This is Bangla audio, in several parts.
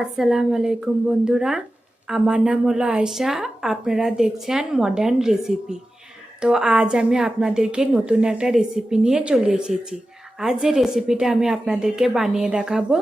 আসসালামু আলাইকুম বন্ধুরা। আমার নাম হলো আয়শা। আপনারা দেখছেন মডার্ন রেসিপি তো আজ আমি আপনাদেরকে নতুন একটা রেসিপি নিয়ে চলে এসেছি। আজ যে রেসিপিটা আমি আপনাদেরকে বানিয়ে দেখাবো,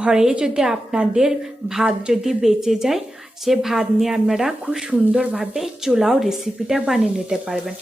ঘরে যদি আপনাদের ভাত যদি বেঁচে যায়, সে ভাত নিয়ে আপনারা খুব সুন্দরভাবে চুলাও রেসিপিটা বানিয়ে নিতে পারবেন।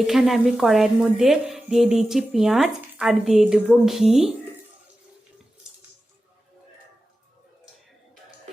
এখানে আমি কড়াইয়ের মধ্যে দিয়ে দিয়েছি পেঁয়াজ আর দিয়ে দেবো ঘি।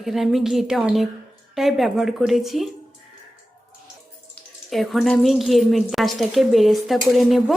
এখানে আমি ঘিটা অনেকটাই ব্যবহার করেছি। এখন আমি ঘিয়ের মাছটাকে বেরেস্তা করে নেব।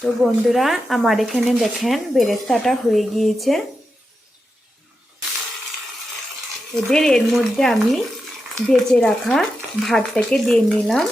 তো বন্ধুরা, আমার এখানে দেখেন বেরেস্তাটা হয়ে গিয়েছে। এদের এর মধ্যে আমি বেঁচে রাখা ভাতটাকে দিয়ে নিলাম।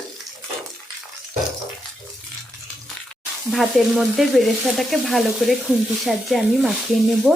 ভাতের মধ্যে বেরেস্তাটাকে ভালো করে খুন্তি সাহায্যে আমি মাখিয়ে নেব।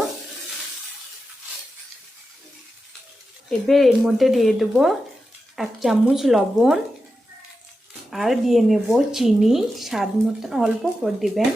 এবার এর মধ্যে দিয়ে দেবো এক চামচ লবণ আর দিয়ে নেব চিনি, স্বাদ মতন অল্প করে দেবেন।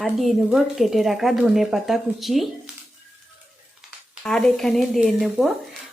আর দিয়ে নেব কেটে রাখা ধনে পাতা কুচি। আর এখানে দিয়ে নেব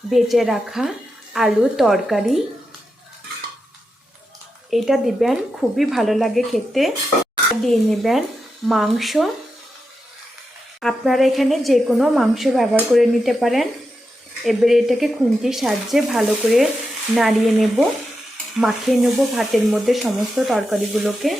বেঁচে রাখা আলু তরকারি। এটা দিবেন, খুবই ভালো লাগে খেতে। দিয়ে নেবেন মাংস। আপনারা এখানে যে কোনো মাংস ব্যবহার করে নিতে পারেন। এবারে এটাকে খুন্তির সাহায্যে ভালো করে নাড়িয়ে নেব। মাখিয়ে নেব ভাতের মধ্যে সমস্ত তরকারিগুলোকে।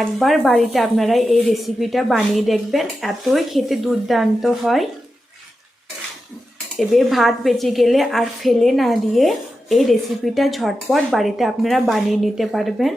একবার বাড়িতে আপনারা এই রেসিপিটা বানিয়ে দেখবেন, এতই খেতে দুর্দান্ত হয়। এবার ভাত বেঁচে গেলে আর ফেলে না দিয়ে এই রেসিপিটা ঝটপট বাড়িতে আপনারা বানিয়ে নিতে পারবেন।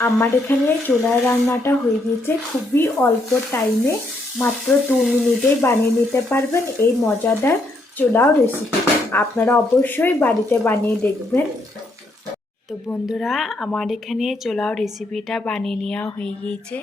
আমার এখানে চুলার রান্নাটা হয়ে গিয়েছে। খুবই অল্প টাইমে মাত্র দু মিনিটেই বানিয়ে নিতে পারবেন এই মজাদার চুলাও রেসিপি আপনারা অবশ্যই বাড়িতে বানিয়ে দেখবেন। তো বন্ধুরা, আমার এখানে চোলাও রেসিপিটা বানিয়ে নেওয়া হয়ে গিয়েছে।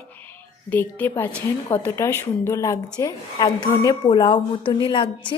দেখতে পাচ্ছেন কতটা সুন্দর লাগছে। এক ধরনের পোলাও মতনই লাগছে।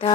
তা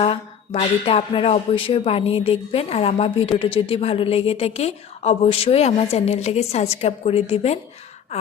বাড়িতে আপনারা অবশ্যই বানিয়ে দেখবেন আর আমার ভিডিওটা যদি ভালো লেগে থাকে, অবশ্যই আমার চ্যানেলটাকে সাবস্ক্রাইব করে দিবেন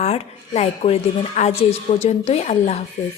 আর লাইক করে দিবেন। আজ এই পর্যন্তই, আল্লাহ হাফেজ।